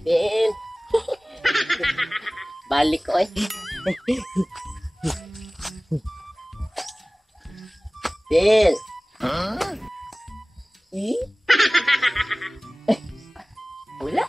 Balik ko eh. Bill. Eh? Wala.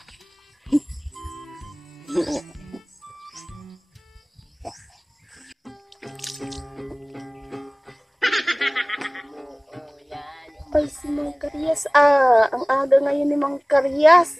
Ay, si Mang Karyas. Ah, ang aga ngayon ni Mang Karyas.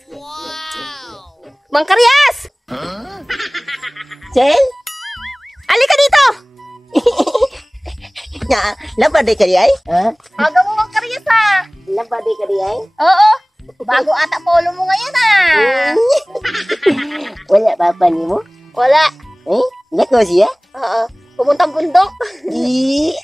Mang Karyas! Sel? Alika dito! Na, labad ka di ay? Ha? Aga mo Mang Karyas ah! Labad ka di ay? Oo! Bago ata polo mo ngayon ah! Wala pa ni mo? Wala. Eh? Nako siya? Oo. Pumuntang bundok. Eh.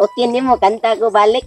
okay ni mo, kanta ko balik.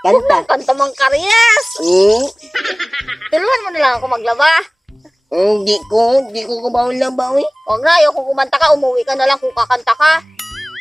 Kanta. Kanta Mang Karyas! Hmm? Tulungan mo na lang ako maglaba. Hindi ko, hindi ko kumaon lang ba, eh? Huwag na, ayaw kung kumanta ka, umuwi ka na lang kung kakanta ka.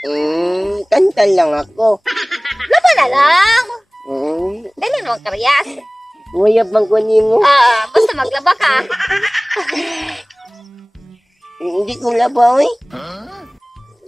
Hmm, kanta lang ako. Laba na lang! Hmm, Dali na Mang Karyas. nguyab man ko ni mo. Ah, basta maglaba ka. Hindi ko labaw, eh.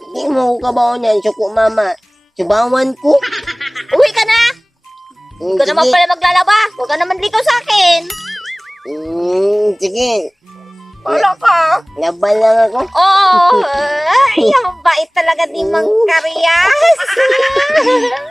Hindi mo ko kabaw niyan, suko mama. Subawan ko. Uwi ka na! Huwag ka naman pala maglalaba. Huwag ka naman ligaw sa akin. Hmm, sige. Wala ka. Laban lang ako. Oh, ay, ang bait talaga ni Mang Karyas.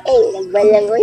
Eh, laban lang ko.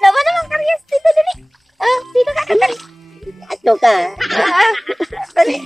Laban na Mang Karyas. Dito, dali. Ah, dito ka, dali. Ato ka. Ah, dali.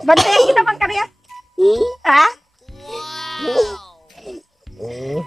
Bantayan kita, Mang Karyas. Hmm? Ha? Hmm. Hmm.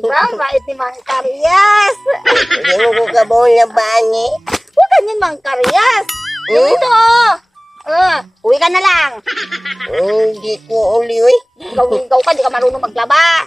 Diba, bait ni Mang Karyas. Hindi mo ko kabaw eh. Ganyan, Mang Karyas. Yung Hmm? ito, oh. Ah, uwi ka na lang. Hmm, Hindi ko uli, eh. Gaw-gaw ka, di ka marunong maglaba.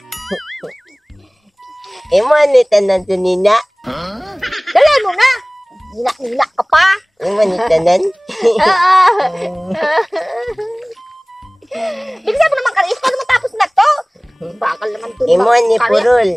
Eh, manita na ito nina. Dali mo na. Nina-nina ka pa. Eh, manita na. Ah, ah. Bilisan mo naman, Karyas. Paano matapos na to? Bakal naman to. Eh, mo ni Purul.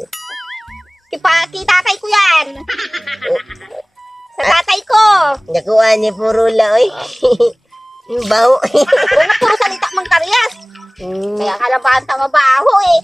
Ipaki tatay ko yan. Sa tatay ko. Nakuha ni Purula, eh. Yung baho. Huwag na puro salita mang karyas. Hmm. Kaya kalabahan tama baho eh.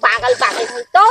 Bakal-bakal mo ito.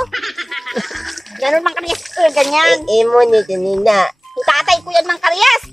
Ganun mang karyas. Eh, ganyan. Eh, mo ni ito nina. Si tatay ko yan mang karyas.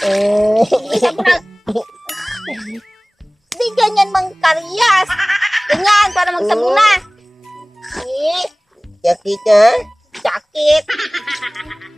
Eh, Isa mo na. Hindi ganyan mang karyas. Ganyan, para magsabuna. Eh, sakit, ha? Sakit.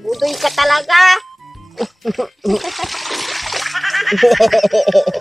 Budoy ka talaga.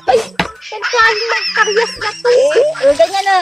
Ay, kantaan ng karyas na to. Eh, ganyan na.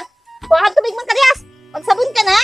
Kuha ka tubig ng karyas. Magsabon ka na.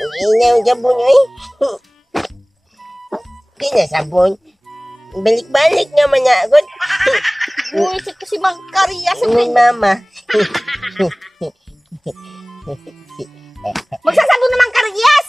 Inaw sabon, eh. Hindi na sabon. Balik-balik naman na agad. Buisit ko si Mang Karyas. Ingon mama. Magsasabon naman karyas.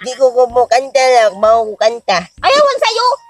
Di ko kumukanta lang. Ko kanta. Ayawan sa'yo.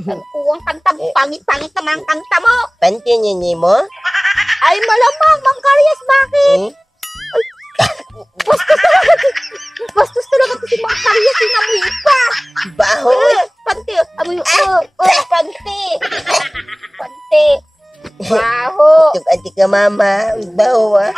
Kanta-kanta. Kuwang kanta mo. Pangit-pangit naman ang kanta mo. Panty niya ni mo? Ay, malamang, Mang Karyas. Bakit? Eh? Bastos talaga. Bastos talaga to si Mang Karyas. Inamoy pa. Baho, eh. Oh, panty. Amoy, oh, oh, panty. Panty. Baho. Tuk-anti ka mama. Baho, ah.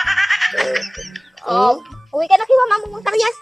Oh, uwi ka na kay mama mo, Mang Karyas.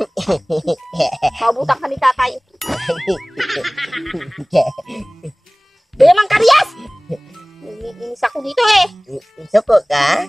Mabutang ka ni tatay. Kaya Mang Karyas! Inis ako dito eh. Suko ka?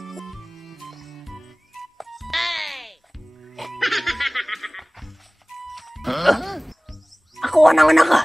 Ako ang anak ka.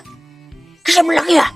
Kasi malaki ah.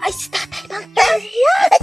Ay, si tatay Mang Karyas!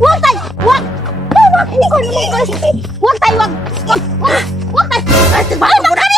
Huwag tayo! Huwag! Huwag! Ikaw naman Karyas! Huwag tayo! Huwag! Huwag! Huwag! Huwag tayo! Ay, Mang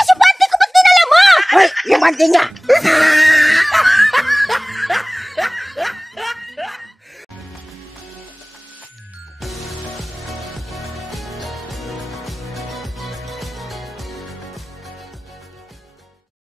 我真的。啊